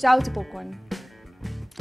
Zoute popcorn.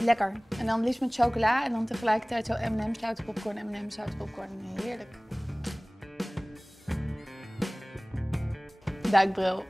Lekker. En dan liefst met chocola en dan tegelijkertijd zo M&M zoute popcorn, M&M zoute popcorn. Heerlijk. Duikbril.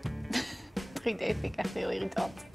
3D vind ik echt heel irritant.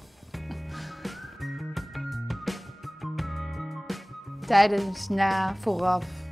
Tijdens, na, vooraf.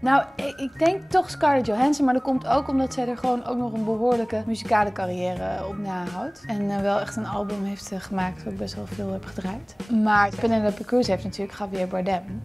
Nou, ik denk toch Scarlett Johansson, maar dat komt ook omdat zij er gewoon ook nog een behoorlijke muzikale carrière op nahoudt. En eh, wel echt een album heeft eh, gemaakt waar ik best wel veel heb gedraaid. Maar Penelope Cruz heeft natuurlijk Javier Bardem.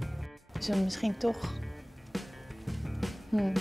Dus misschien toch... Hmm.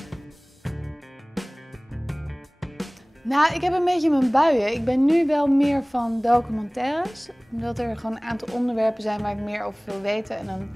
Nou, ik heb een beetje mijn buien. Ik ben nu wel meer van documentaires. Omdat er gewoon een aantal onderwerpen zijn waar ik meer over wil weten. En dan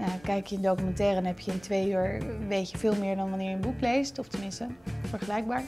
nou, kijk je een documentaire en heb je in twee uur weet je veel meer dan wanneer je een boek leest. Of tenminste, vergelijkbaar.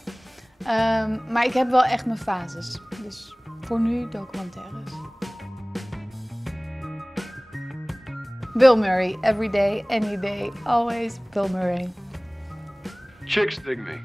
Ehm, maar ik heb wel echt mijn fases. Dus voor nu documentaires. Bill Murray, every day, any day, always Bill Murray. Chicks dig me.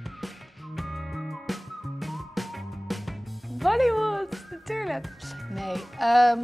Bollywood, natuurlijk. Nee, ehm,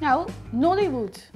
nou, Nollywood.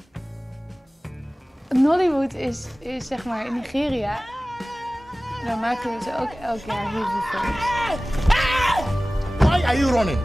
Nollywood is, is zeg maar in Nigeria. Daar maken ze ook elk jaar heel veel films. Why are you running?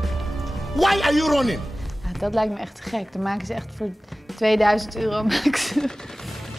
Why are you running? Nou, dat lijkt me echt te gek. Dan maken ze echt voor 2000 euro maken ze,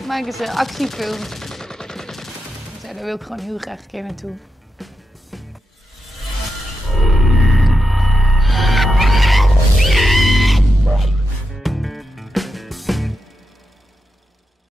maken ze actiefilms. Dus ja, daar wil ik gewoon heel graag een keer naartoe.